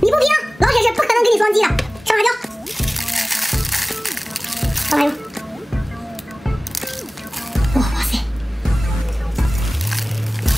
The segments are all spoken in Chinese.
你不拼，老铁是不可能给你双击的。上辣椒，上辣椒。哇哇塞！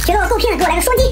觉得我够拼的，给我来个双击。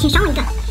请赏我一个。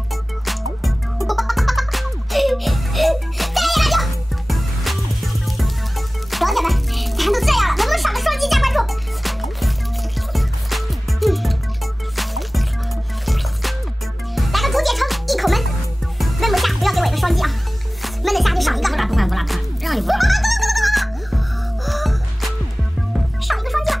上一个双击吧。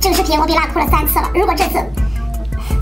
这个视频我给拉哭了三次了，如果这次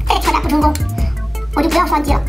再挑战不成功，我就不要双击了。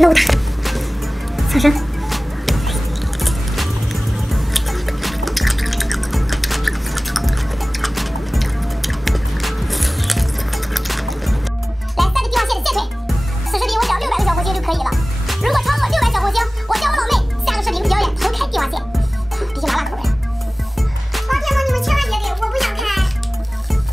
露它上。身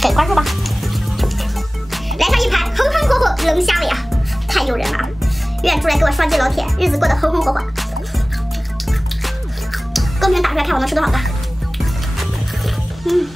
看到这儿，给关注吧。来上一盘红红火火龙虾尾啊，太诱人了！愿出来给我双击老铁，日子过得红红火火。公屏打出来，看我能吃多少个。嗯。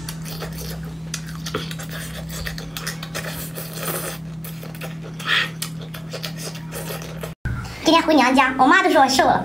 今天回娘家，我妈都说我瘦了。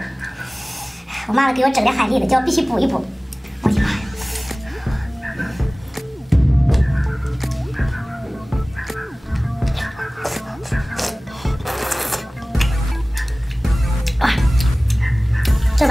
我妈给我整点海蛎子，叫我必须补一补。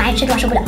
爱吃多受不了。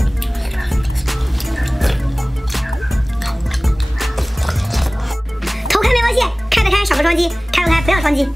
偷看没发现？开得开少个双击，开不开不要双击。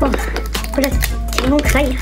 哇！不是，成功可以。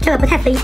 这个不太肥。